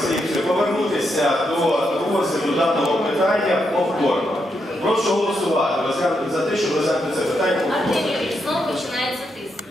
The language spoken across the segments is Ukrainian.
пропозицію повернутися до розгляду даного питання повторно. Прошу голосувати розгляду за те, щоб розглянути це питання повторно. Артемій, знову починається тиск.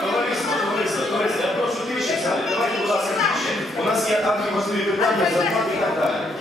Товариство, товариство, товариство, я прошу тиші. Давайте, будь ласка, тиші. У нас є там важливі питання, зарплати і так далі.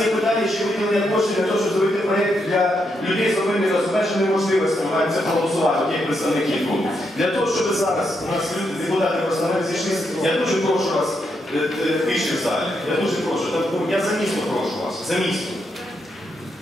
Є питання, що виділення коштів для того, щоб зробити проєкт для людей з обмеженими обмеженими можливостями. Маємо це проголосувати, як представники. Для того, щоб зараз у нас люди, депутати просто зійшлися, я дуже прошу вас е, е, тиші в залі. Я дуже прошу. Ну, Я за місто прошу вас. За місто.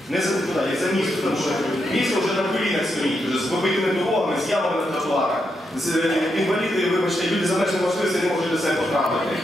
Не за депутатів, за місто, тому що місто вже на колінах стоїть, вже з побитими дорогами, з ямами на тротуарах, з е, інваліди, вибачте, люди за межами можливості не можуть до себе потрапити.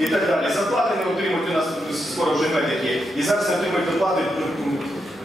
І так далі. Зарплати не отримують у нас скоро вже медики. І зараз не отримують доплати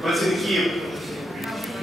працівників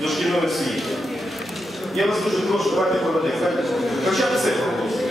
дошкільної освіти. Я вас дуже прошу, давайте проведемо. Хоча б це проголосуємо.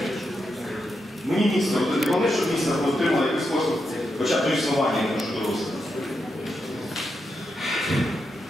Мені місто, головне, щоб місто отримало якийсь спосіб, хоча б до існування, не дорослих.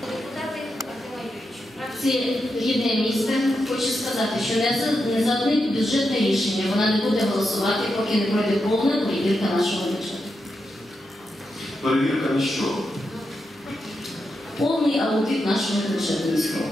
Депутати Артемій Юрійович. Це рідне місто. Хочу сказати, що не за, одне бюджетне рішення вона не буде голосувати, поки не пройде повна перевірка нашого бюджету. Перевірка ніщо. Повний аудит нашого бюджету міського.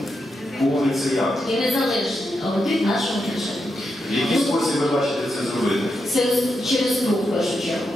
Повний це як? І незалежний аудит нашого бюджету. В який спосіб ви бачите це зробити? Це через круг в першу чергу.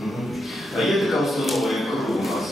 Мгм. А є така установа, як КРУ у нас?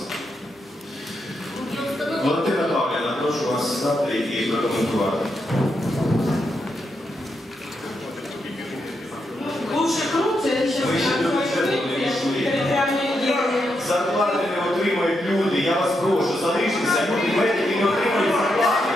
Валентина Павлівна, прошу вас стати і прокоментувати. Бувши крут, це ще Ми ще до бюджету не дійшли. територіальної ділянки. Зарплати не отримують люди. Я вас прошу, залиштеся, бо медики не отримують зарплати.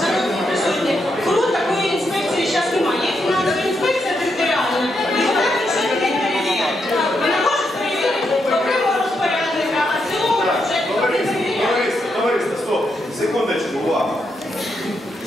Шановні присутні, крут такої інспекції зараз немає. Є фінансова інспекція територіальна, і вона нічого не перевіряє. Вона може перевірити окремо розпорядника, а в цілому бюджет не перевіряє. Товариство, товариство, стоп, секундочку, увага.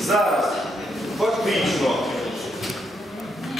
Зараз фактично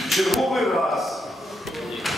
в черговий раз,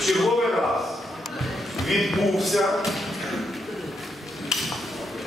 в черговий раз відбувся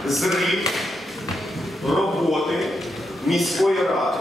зрив роботи міської ради.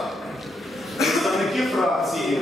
Представники фракції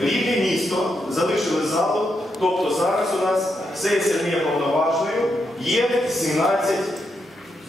рідне місто залишили залу, тобто зараз у нас сесія не є повноважною, є 17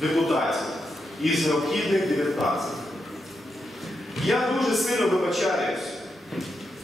депутатів із необхідних 19. Я дуже сильно вибачаюсь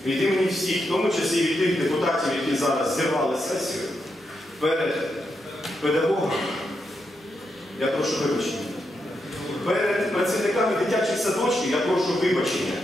від імені всіх, в тому числі від тих депутатів, які зараз зірвали сесію перед педагогами. Я прошу вибачення. Перед працівниками дитячих садочків я прошу вибачення.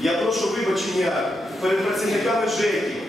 Я прошу вибачення перед працівниками ЖЕКів.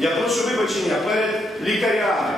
Я прошу вибачення перед лікарями.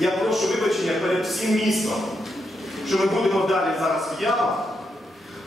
Я прошу вибачення перед всім містом, що ми будемо далі зараз в ямах,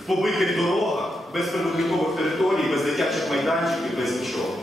в побитих дорогах, без прибудинкових територій, без дитячих майданчиків, без нічого.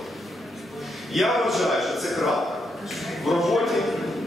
Я вважаю, що це крапка в роботі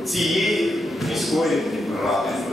цієї міської ради.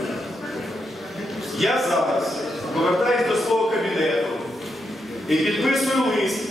Я зараз повертаюсь до свого кабінету і підписую лист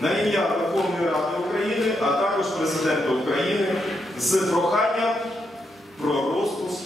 на ім'я Верховної Ради України, а також президента України з проханням про розпуск.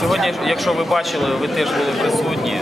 Сьогодні, якщо ви бачили, ви теж були присутні.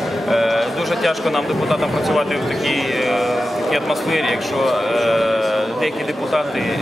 Тяжко нам, депутатам, працювати в такій, е, такій атмосфері, якщо е, деякі депутати е,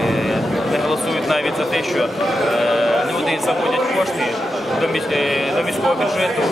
не голосують навіть за те, що е, люди заводять кошти до міс- до міського бюджету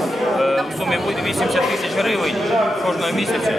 е, в сумі 80 тисяч гривень кожного місяця.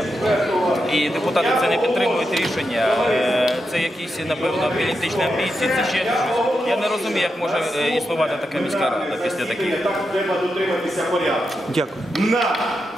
І депутати це не підтримують рішення. Е, Це якісь, напевно, політичні амбіції, це ще щось. Я не розумію, як може е, існувати така міська рада після таких. Треба дотриматися порядку. Дякую.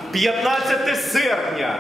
На 15 серпня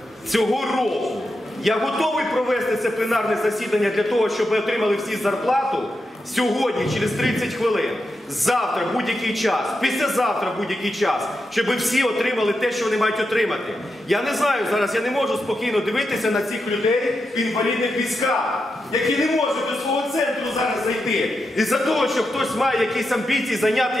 цього року я готовий провести це пленарне засідання для того, щоб ми отримали всі зарплату сьогодні, через 30 хвилин, завтра будь-який час, післязавтра будь-який час, щоб всі отримали те, що вони мають отримати. Я не знаю зараз, я не можу спокійно дивитися на цих людей в інвалідних візках, які не можуть до свого центру зараз зайти. Із-за того, що хтось має якісь амбіції зайняти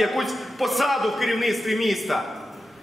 якусь посаду в керівництві міста.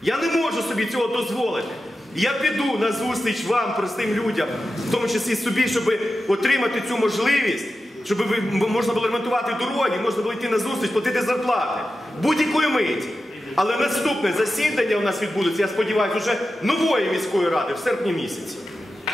Я не можу собі цього дозволити. Я піду на зустріч вам, простим людям, в тому числі собі, щоб отримати цю можливість, щоб ви можна було ремонтувати дороги, можна було йти на зустріч, платити зарплати. Будь-якої миті. Але наступне засідання у нас відбудеться, я сподіваюся, вже нової міської ради в серпні місяці.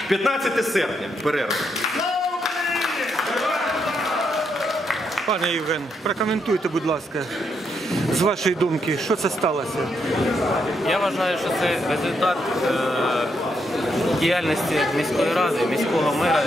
15 серпня. Перерва. Пане Євген, прокоментуйте, будь ласка, з вашої думки, що це сталося? Я вважаю, що це результат е, діяльності міської ради, міського мера,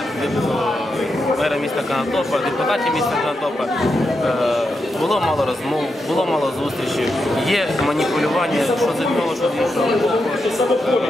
мера міста Канатопа, депутатів міста Канатопа. Е, було мало розмов, було мало зустрічей, є маніпулювання, що з одного, що. Е,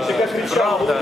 Правда,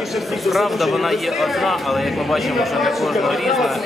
правда, вона є одна, але як ми бачимо, що для кожного різна.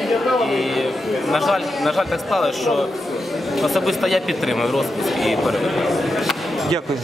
І, на жаль, на жаль, так сталося, що особисто я підтримую розпуск і перевибори. Дякую.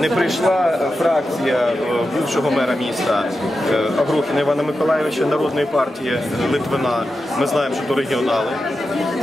Не прийшла фракція е, бувшого мера міста е, Агрохіна Івана Миколайовича Народної партії Литвина. Ми знаємо, що то регіонали.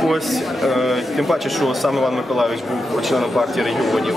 Ось е, тим паче, що сам Іван Миколайович був членом партії регіонів.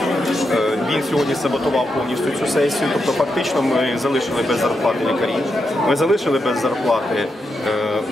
Він сьогодні саботував повністю цю сесію. Тобто, фактично, ми залишили без зарплати лікарів. Ми залишили без зарплати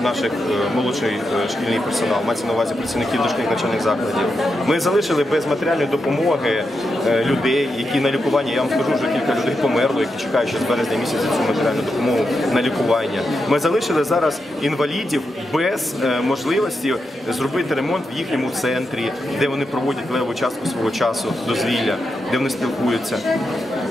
наших е, молодший е, шкільний персонал, мається на увазі працівників дошкільних навчальних закладів. Ми залишили без матеріальної допомоги е, людей, які на лікування. Я вам скажу, що кілька людей померло, які чекають ще з березня місяця цю матеріальну допомогу на лікування. Ми залишили зараз інвалідів без е, можливості зробити ремонт в їхньому центрі, де вони проводять леву частку свого часу дозвілля, де вони спілкуються.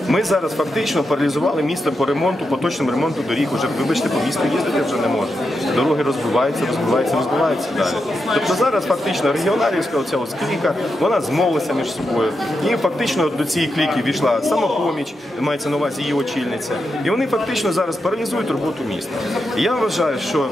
Ми зараз фактично паралізували місто по ремонту, поточному ремонту доріг. Уже вибачте, по місту їздити вже не можна. Дороги розбиваються, розбиваються, розбиваються далі. Тобто зараз фактично регіоналівська оця ось кліка, вона змовилася між собою. І фактично до цієї кліки війшла самопоміч, мається на увазі її очільниця. І вони фактично зараз паралізують роботу міста. Я вважаю, що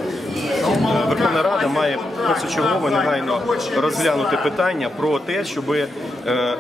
Верховна Рада має першочергово негайно розглянути питання про те, щоб е, е,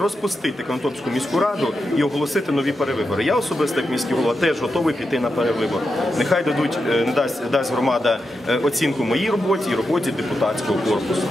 розпустити Конотопську міську раду і оголосити нові перевибори. Я особисто, як міський голова, теж готовий піти на перевибори. Нехай дадуть, е, не дасть, дасть громада е, оцінку моїй роботі і роботі депутатського корпусу.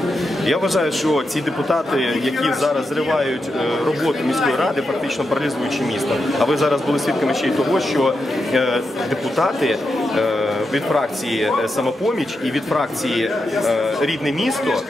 Я вважаю, що ці депутати, які зараз зривають е, роботу міської ради, фактично паралізуючи місто. А ви зараз були свідками ще й того, що е, депутати е, від фракції е, самопоміч і від фракції е, рідне місто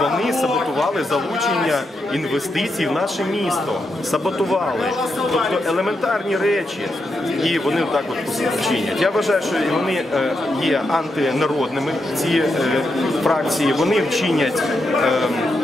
вони саботували залучення інвестицій в наше місто. Саботували, тобто елементарні речі, і вони так от чинять. Я вважаю, що вони е, є антинародними. Ці е, фракції вони вчинять. ем,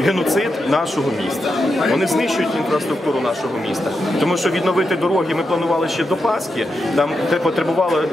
геноцид нашого міста. Вони знищують інфраструктуру нашого міста. Тому що відновити дороги ми планували ще до Пасхи. Там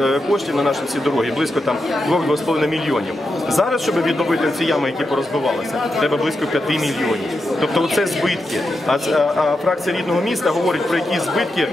е, коштів на наші ці дороги, близько там 2-2,5 мільйонів. Зараз, щоб відновити ці ями, які порозбивалися, треба близько 5 мільйонів. Тобто це збитки. А, а, фракція рідного міста говорить про які збитки,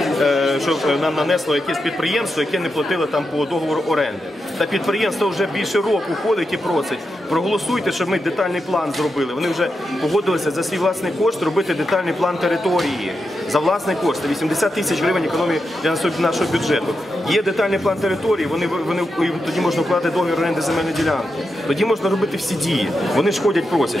е, що е, нам нанесло якесь підприємство, яке не платило там по договору оренди. Та підприємство вже більше року ходить і просить. Проголосуйте, щоб ми детальний план зробили. Вони вже погодилися за свій власний кошт робити детальний план території за власний кошт. Це 80 тисяч гривень економії для нашого бюджету. Є детальний план території. Вони вони тоді можна вкладати договір оренди земельної ділянки. Тоді можна робити всі дії. Вони ж ходять, просять,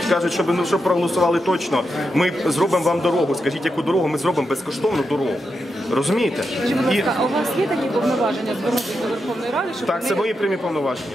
кажуть, щоб ну щоб проголосували точно. Ми зробимо вам дорогу. Скажіть, яку дорогу ми зробимо безкоштовну дорогу. Розумієте? Скажіть, будь І ласка, а у вас є такі повноваження звернутися до Верховної Ради, щоб так, це вони- мої прямі повноваження.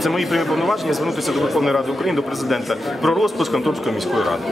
Це мої прямі повноваження звернутися до Верховної Ради України, до президента про розпуск Конторської міської ради.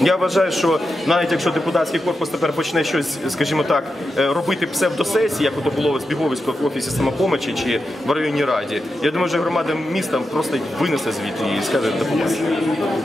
Я вважаю, що навіть якщо депутатський корпус тепер почне щось, скажімо так, е, робити псевдосесії, як ото було з Біговицького в офісі самопомочі чи в районній раді, я думаю, що громада міста просто винесе звідти і скаже до побачення.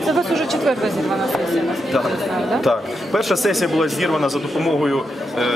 Це у вас уже четверта зірвана сесія, наскільки Так, я знаю, так? так. Перша сесія була зірвана за допомогою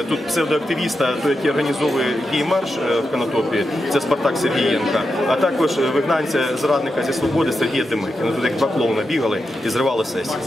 тут псевдоактивіста, той, який організовує гей-марш е, в Канатопі, це Спартак Сергієнка, а також е, вигнанця зрадника зі свободи Сергія Демихіна. Тут як два клоуна бігали і зривали сесію.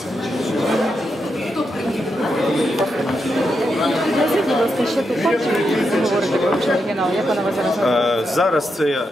Е, Зараз це е,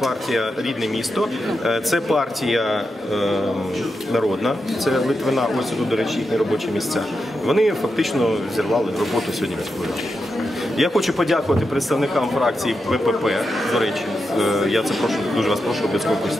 партія Рідне місто, Е, це партія е, народна, це Литвина, ось тут, до речі, їхні робочі місця. Вони фактично зірвали роботу сьогодні міської ради. Я хочу подякувати представникам фракції БПП, до речі, я це прошу, дуже вас прошу конкурсу.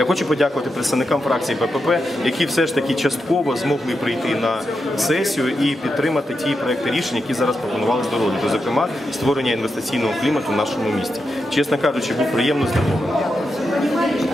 Я хочу подякувати представникам фракції БПП, які все ж таки частково змогли прийти на сесію і підтримати ті проекти рішень, які зараз пропонували до розгляду, зокрема створення інвестиційного клімату в нашому місті. Чесно кажучи, був приємно здивований.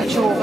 А чого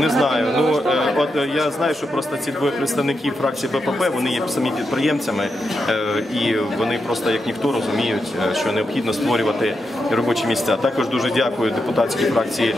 Не знаю. Ну е, от е, я знаю, що просто ці двоє представників фракції БПП вони є самі підприємцями, е, і вони просто як ніхто розуміють, що необхідно створювати робочі місця. Також дуже дякую депутатській фракції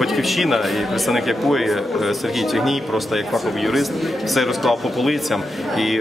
Батьківщина, і представник якої Сергій Тягній, просто як фаховий юрист, все розклав по полицям і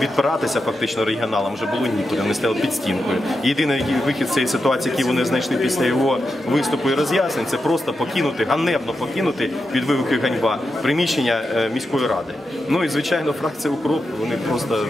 відпиратися фактично регіоналам вже було нікуди. Вони стояли під стінкою. Єдиний вихід цієї ситуації, який вони знайшли після його виступу і роз'яснень, це просто покинути, ганебно покинути під вигуки ганьба приміщення е, міської ради. Ну і звичайно, фракція укроп. Вони просто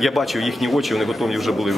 я бачив їхні очі, вони готові вже були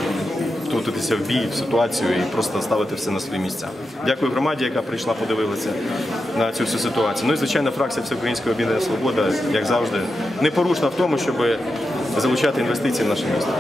втрутитися в бій, в ситуацію і просто ставити все на свої місця. Дякую громаді, яка прийшла, подивилася на цю всю ситуацію. Ну і звичайно, фракція Всеукраїнського об'єднання Свобода, як завжди, непорушна в тому, щоб залучати інвестиції в наше місто.